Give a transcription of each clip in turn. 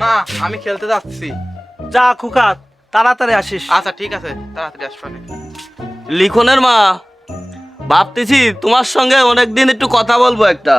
মা আমি খেলতে যাচ্ছি। যা খুকা তাড়াতাড়ি আসিস। আচ্ছা ঠিক আছে তাড়াতাড়ি আসবানে লিখনের মা ভাবতেছি তোমার সঙ্গে অনেকদিন একটু কথা বলব একটা।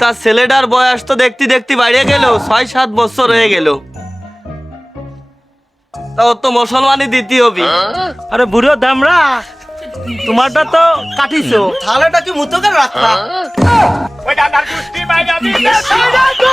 তা ছেলেটার বয়স তো দেখতে দেখতে বাড়িয়ে গেল ছয় সাত বছর হয়ে গেল। তা ওর তো মুসলমানই দিতে হবে আরে বুড়ো দামরা তোমারটা তো কাটিছো। তাহলেটা কি মুতো করে রাখতা ওই দাদার কুস্তি মুতকে রাখা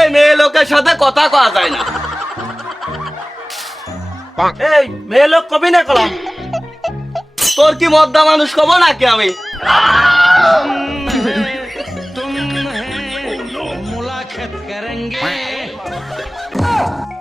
এই মেয়ে লোকের সাথে কথা কওয়া যায় না। এই মেয়ে লোক কবি না কলাম? তোর কি মদ্দা মানুষ কব নাকি আমি?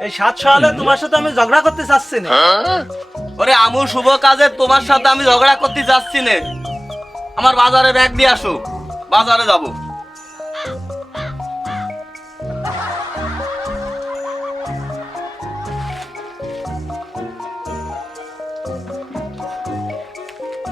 এই সাত সকালে তোমার সাথে আমি ঝগড়া করতে চাচ্ছি না। ওরে আমু, শুভ কাজে তোমার সাথে আমি ঝগড়া করতে যাচ্ছি না। আমার বাজারে ব্যাগ দিয়ে আসো, বাজারে যাব।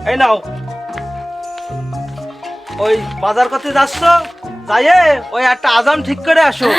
এই নাও। ওই বাজার করতে যাচ্ছ, যাইয়ে ওই একটা আজাম ঠিক করে আসো।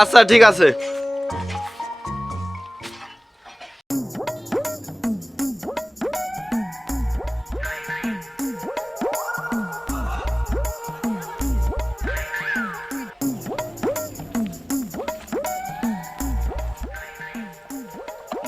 আচ্ছা ঠিক আছে।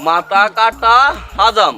মাথা কাটা হাজাম।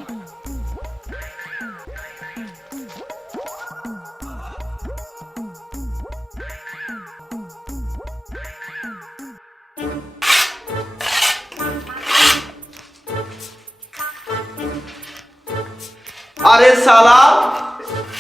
আরে সালা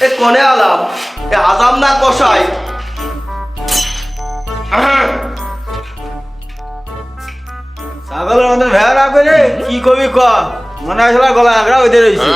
এ কনে আলাম? এ আজাম না কষাই ছাগলের মতন ভেড়া না করে কি কবি ক মনে হয় শালা গলা আগড়া হইতে রয়েছে।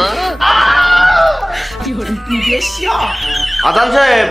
আজান সাহেব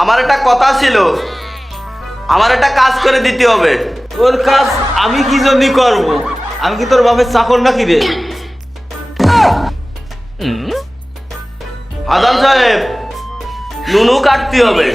আমার একটা কথা ছিল। আমার একটা কাজ করে দিতে হবে। তোর কাজ আমি কি জন্য করব? আমি কি তোর বাপের চাকর নাকি রে? আজান সাহেব নুনু কাটতে হবে।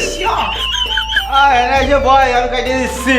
এসে বয় আমি কাটিয়ে দিচ্ছি।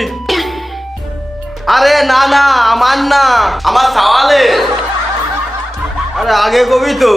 আরে না না আমার না আমার সাওয়ালে আরে আগে কবি তো।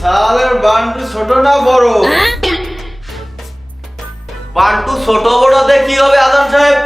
ছাগলের বান্টু ছোট না বড়? বান্টু ছোট বড় দিয়ে কি হবে আজান সাহেব?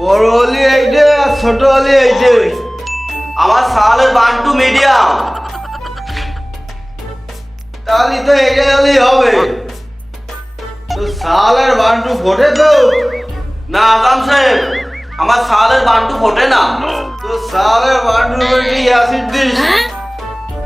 বড় হলি এইটে আর ছোট হলি এইটে। আমার সাওয়ালের বান্টু মিডিয়াম তাহলে তো এইটা হলেই হবে। তোর ছাগলের বান্টু ফোটে তো? না আজান সাহেব আমার সাওয়ালের বান্টু ফোটে না। তোর ছাগলের বান্টুর উপরে কি অ্যাসিড দিস?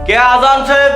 কে আজান সাহেব?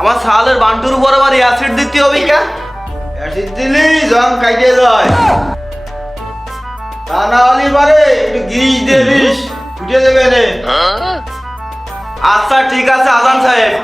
আমার সাওয়ালের বান্টুর উপর আবার অ্যাসিড দিতে হবে কে? অ্যাসিড দিলি জং কাটিয়ে যায়। তা না হলি পারে একটু গিরিশ দিয়ে দিস উঠে দেবে রে আচ্ছা ঠিক আছে আজান সাহেব।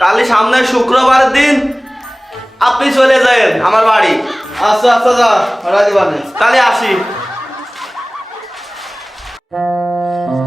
তাহলে সামনে শুক্রবার দিন। আপনি চলে যাবেন আমার বাড়ি। আচ্ছা আচ্ছা যা ভাড়া দিবানে তাহলে আসি।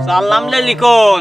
চাললাম লে লিখন।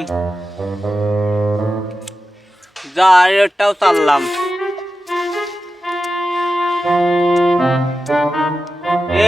যা আরেকটাও চাললাম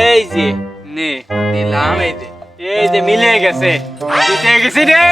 এই যে নে দিলাম এই যে। এই যে মিলে গেছে। জিতে গেছি রে।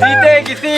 জিতে গেছি।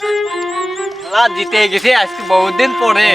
শালা জিতে গেছি আজকে বহুত দিন পরে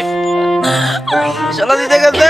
চলো দিতে গেছে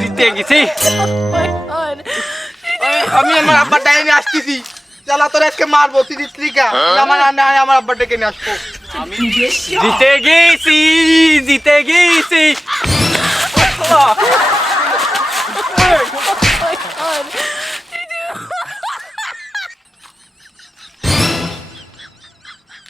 জিতে গেছি আমি আমার আব্বার টাইমে আসতেছি চালা তোর আজকে মারবো তুই দিতলি কা আমার আমি আমার আব্বার ডেকে নিয়ে আসব জিতে গেছি জিতে গেছি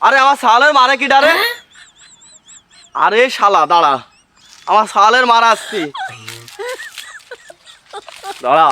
আরে আমার সালের মারে কি ডারে? আরে শালা দাঁড়া। আমার সালের মারা আসছি। দাঁড়া।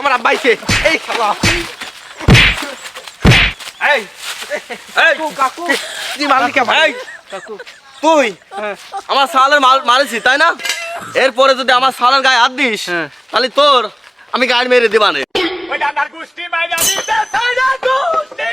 আমার আব্বাইছে এই শালা। এই তুই? তুই আমার সালের মারিছি তাই না? এরপরে যদি আমার সালের গায়ে হাত দিস হ্যাঁ। তাহলে তোর আমি গাড়ি মেরে দিবানে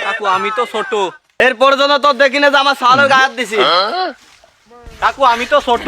কাকু আমি তো ছোট। এরপরে যেন তোর দেখি না যে আমার সালের গায়ে হাত দিছি। কাকু আমি তো ছোট।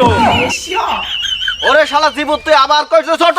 ওরে শালা জীবন তুই আবার কইছো ছোট?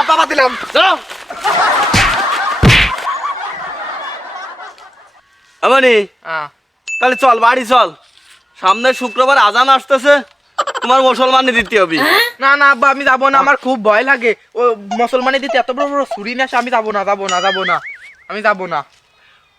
আব্বা দিলাম। আমানি হ্যাঁ। তাহলে চল বাড়ি চল। সামনে শুক্রবার আজান আসতেছে। তোমার মুসলমানি দিতে হবে। না না আব্বা আমি যাব না আমার খুব ভয় লাগে। ও মুসলমানি দিতে এত বড় বড় ছুরি না আমি যাব না যাব না যাব না আমি যাব না।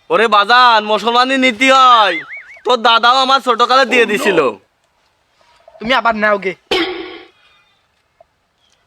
ওরে বাজান মুসলমানি নীতি হয়। তোর দাদাও আমার ছোটকালে দিয়ে দিছিল। তুমি আবার নাও গে।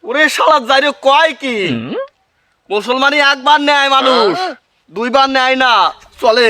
ওরে শালা যাইরে কয় কি? মুসলমানি একবার নেয় মানুষ দুইবার নেয় না চলে।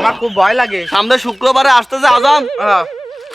আমার খুব ভয় লাগে। সামনে শুক্রবারে আসতেছে আজান। হ্যাঁ।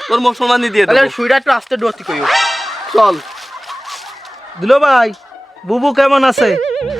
তোর মুসলমানি দিয়ে দেবো। সুইটা একটু আস্তে ডরতি কইও। চল। দিলো ভাই বুবু কেমন আছে?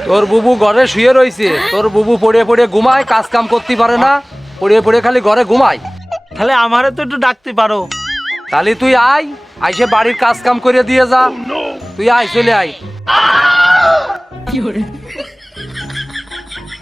তোর বুবু ঘরে শুয়ে রইছে। তোর বুবু পড়ে পড়ে ঘুমায় কাজ কাম করতে পারে না। পড়ে পড়ে খালি ঘরে ঘুমায়। তাহলে আমারে তো একটু ডাকতে পারো। তাহলে তুই আয় আইসে বাড়ির কাজ কাম করে দিয়ে যা। তুই আয় চলে আয়।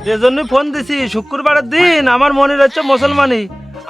যে জন্য ফোন দিছি শুক্রবারের দিন আমার মনে হচ্ছে মুসলমানি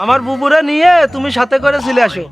আমার বুবুরে নিয়ে তুমি সাথে করে চলে আসো।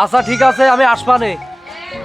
আচ্ছা ঠিক আছে আমি আসবানে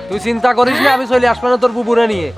তুই চিন্তা করিস না আমি চলে আসবানে তোর বুবুরে নিয়ে।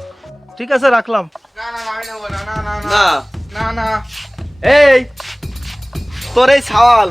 ঠিক আছে রাখলাম। না না না আমি নেব না না না না। না। না না। এই তোর এই সওয়াল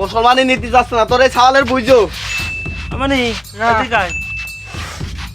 মুসলমানি নীতি যাচ্ছে না তোর এই সওয়ালের বুঝো। মানে না। এদিকে আয়।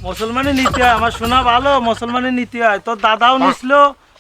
মুসলমানি নীতি হয় আমার শোনা ভালো মুসলমানি নীতি হয়। তোর দাদাও নিছিল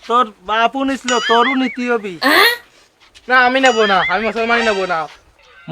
তোর বাপু নিছিল তোরও নীতি হবি। না আমি নেব না আমি মুসলমানি নেব না।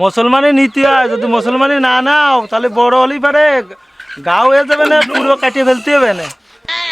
মুসলমানি নীতি হয় যদি মুসলমানি না নাও তাহলে বড় হলেই পারে গাও হয়ে যাবে না পুরো কাটিয়ে ফেলতে হবে না।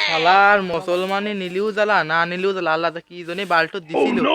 শালার মুসলমানি নিলিও জ্বালা না নিলিও জ্বালা আল্লাহ তো কি জন্য বাল্টো দিছিল।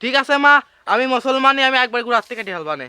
ঠিক আছে মা আমি মুসলমানি আমি একবার রাস্তে কাটি হালবানে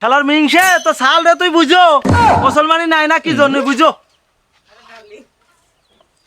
খেলার মিংসে তো সাল রে তুই বুঝো। মুসলমানি নাই না কি জন্য বুঝো?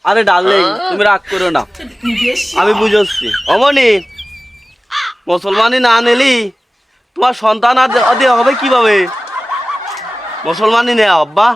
আরে ডার্লিং তুমি রাগ করো না। আমি বুঝছি অমনি মুসলমানি না নিলি তোমার সন্তান আর আদি হবে কীভাবে? মুসলমানি নে আব্বা।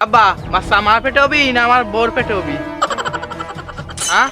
আব্বা মাছ আমার পেটে হবি না আমার বোর পেটে হবি? হ্যাঁ?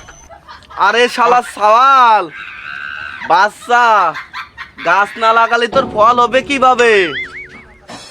আরে শালা সওয়াল বাচ্চা গাছ না লাগালে তোর ফল হবে কীভাবে?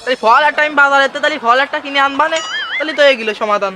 তাহলে ফল একটা আমি বাজারে তাহলে ফল একটা কিনে আনবানে তাহলে তো এগুলো সমাধান।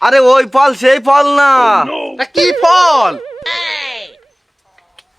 আরে ওই ফল সেই ফল না। কি ফল?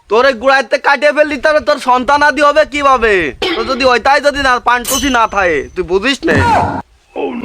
তোর গুড়াইতে কাটিয়ে ফেললি তবে তোর সন্তান আদি হবে কীভাবে? তো যদি ওইটাই যদি না পানটুসি না থাকে তুই বুঝিস না।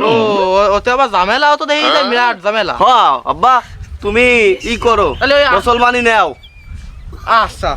ও ওতে আবার ঝামেলাও তো দেখি যায় বিরাট ঝামেলা। হ্যাঁ আব্বা তুমি ই করো মুসলমানি নেও। আচ্ছা।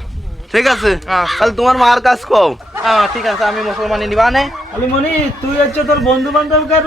ঠিক আছে? আচ্ছা। তাহলে তোমার মার কাজ কও। হ্যাঁ ঠিক আছে আমি মুসলমানি নিবানে আলিমনি তুই হচ্ছে তোর বন্ধু বান্ধবকে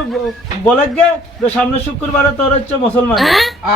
বলে গে যে সামনে শুক্রবারে তোর হচ্ছে মুসলমান।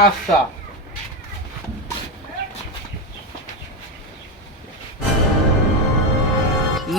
আচ্ছা।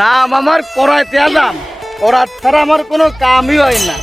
নাম আমার করাইতে আজাম করার ছাড়া আমার কোনো কামই হয় না।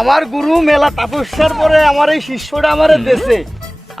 আমার গুরু মেলা তাপস্যার পরে আমার এই শিষ্যটা আমার দেশে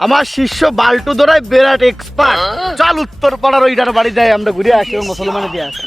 আমার শিষ্য বাল্টু ধরাই বিরাট এক্সপার্ট চল উত্তর পাড়ার ওইটার বাড়ি যাই আমরা ঘুরে আসি মুসলমানে দিয়ে আসি।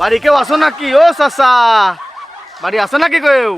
বাড়ি কেউ আসো নাকি? ও চাচা বাড়ি আসো নাকি কেউ?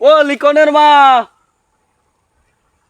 ও লিকনের মা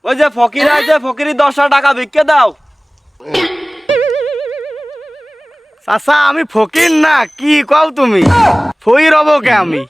ওই যে ফকির আছে ফকিরি দশটা টাকা ভিক্ষে দাও। চাচা আমি ফকির না কি কও তুমি? ফই রব কে আমি?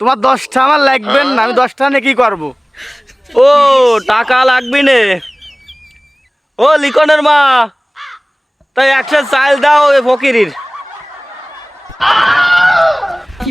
তোমার দশটা আমার লাগবে না আমি দশটা নিয়ে কি করব? ও টাকা লাগবি নে। ও লিকনের মা। তাই একশো চাল দাও ওই ফকিরির।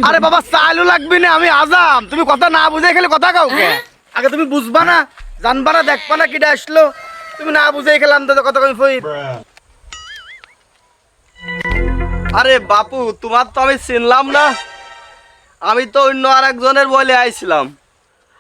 আরে বাবা চালু লাগবে না আমি আজাম। তুমি কথা না বুঝে খেলে কথা কাও কে? আগে তুমি বুঝবা না জানবা না দেখবা না কিটা আসলো। তুমি না বুঝে খেলাম তো কথা কই ফই আরে বাপু তোমার তো আমি চিনলাম না। আমি তো অন্য আর একজনের বলে আইছিলাম।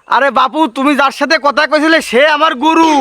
আরে বাপু তুমি যার সাথে কথা কইছিলে সে আমার গুরু।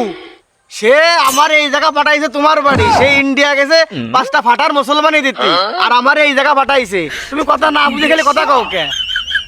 সে আমার এই জায়গা পাঠাইছে তোমার বাড়ি। সে ইন্ডিয়া গেছে পাঁচটা ফাটার মুসলমানই দিতে। আর আমার এই জায়গা পাঠাইছে। তুমি কথা না বুঝে খেলে কথা কও কে?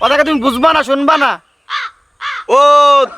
কথাকে তুমি বুঝবা না শুনবা না। ও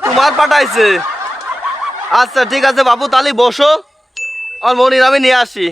তোমার পাঠাইছে। আচ্ছা ঠিক আছে বাবু তাহলে বসো। আর মনির আমি নিয়ে আসি।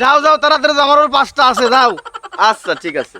যাও যাও তাড়াতাড়ি আমার ওর পাঁচটা আছে যাও। আচ্ছা ঠিক আছে।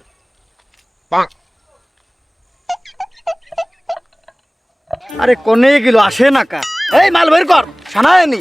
আরে কোনে গেল আসে না কা। এই মাল বের কর সানায়নি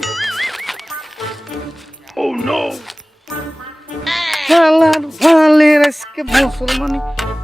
শালার বালের আজকে মুসলমানি।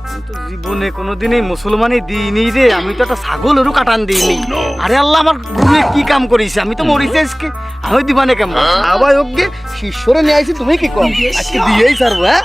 আমি তো জীবনে কোনোদিনই মুসলমানি দিইনি রে, আমি তো একটা ছাগলেরও কাটান দিইনি। আরে আল্লাহ, আমার গুরুয়ে কি কাম করিছে? আমি তো মরিছি আজকে। আমি দিবানে কেমন? আবার ওকে শিষ্যরে নিয়ে আইছি, তুমি কি কম আজকে দিয়েই ছাড়বো হ্যাঁ?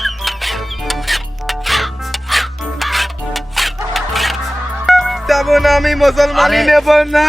যাব না আমি মুসলমানি নেব না।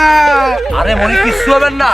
আরে মনি কিচ্ছু হবেন না।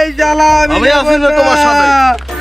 এই জ্বালা আমি আমি আছি তো তোমার সাথে।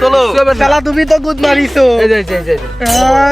চলো। হবেন তুমি তো গুদ মারিছো। এই যে, এই যে।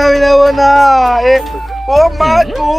আমি নেব না। ও মা গো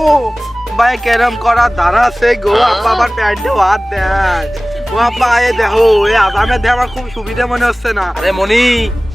ভাই কেরম করা দাঁড়া আছে গো। আপা আবার প্যান্টে হাত দেয় ও আপা এ দেখো এ আদামে দেহ আমার খুব সুবিধা মনে হচ্ছে না। আরে মনি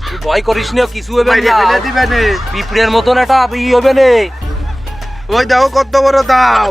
তুই ভয় করিস না কিছু হবে না। ফেলে দিবে নে। পিঁপড়ের মতন একটা ই হবে না ওই দেখো কত বড় দাও।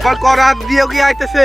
আবার করাত দিয়ে কি আইতেছে?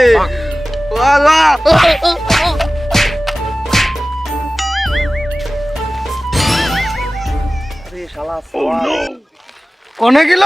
কোনে গেল?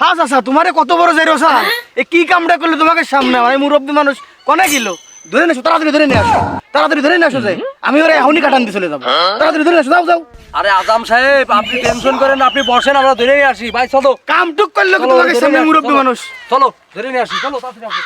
হা চাচা তোমারে কত বড় যাই রসা এ কি কামটা করলে তোমাকে সামনে? আমি মুরব্বী মানুষ কোনে গেল? ধরে নেছো তাড়াতাড়ি ধরে নিয়ে আসো। তাড়াতাড়ি ধরে নিয়ে আসো যে আমি ওরা এখনই কাটান দিয়ে চলে যাব। তাড়াতাড়ি ধরে আসো যাও যাও। আরে আজাম সাহেব আপনি টেনশন করেন না, আপনি বসেন আমরা ধরে নিয়ে আসি। ভাই চলো। কামটুক করলে চলো, তোমাকে ধরে সামনে মুরব্বী। মানুষ। চলো ধরে নিয়ে আসি চলো তাড়াতাড়ি আসো।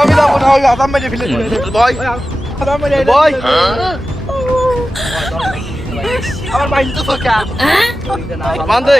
আমি যাব না আদাম মেরে ফেলে বয় আদাম মেরে বয় আমার বাইন তো সোকা বান্ধে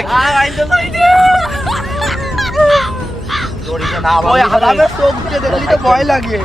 ওই আদামের চোখ দিয়ে দেখলি তো ভয় লাগে।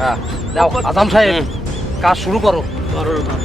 হ্যাঁ যাও আজাম সাহেব কাজ শুরু করো। কাজ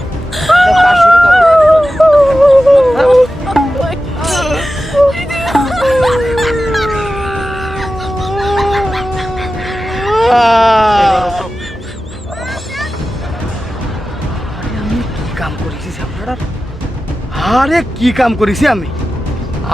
কি কাম করেছি আমি?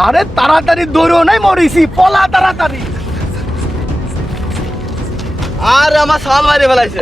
আরে তাড়াতাড়ি দৌড়ো নাই মরিছি পলা তাড়াতাড়ি আর আমার সাল মারি ফেলাইছে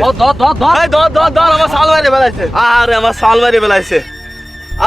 আমার সাল মারি ফেলাইছে আর আমার সাল মারি ফেলাইছে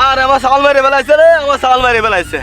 আর আমার সাল মারি ফেলাইছে রে আমার সাল মারি ফেলাইছে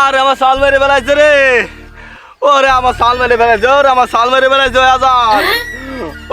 আর আমার সাল মারি ফেলাইছে রে ওরে আমার সাল মারি ফেলাইছে ওরে আমার সাল মারি ফেলাইছে আজাদ।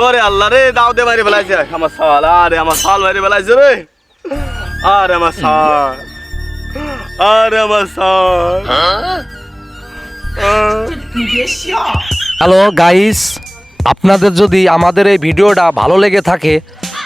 ওরে আল্লাহ রে দাও দে মারি ফেলাইছে। আমার সাল আরে আমার সাল মারি ফেলাইছে রে। আর আমার সাল আর আমার সাল হ্যালো গাইস আপনাদের যদি আমাদের এই ভিডিওটা ভালো লেগে থাকে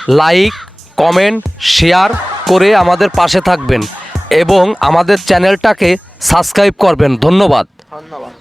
লাইক কমেন্ট শেয়ার করে আমাদের পাশে থাকবেন এবং আমাদের চ্যানেলটাকে সাবস্ক্রাইব করবেন। ধন্যবাদ। ধন্যবাদ।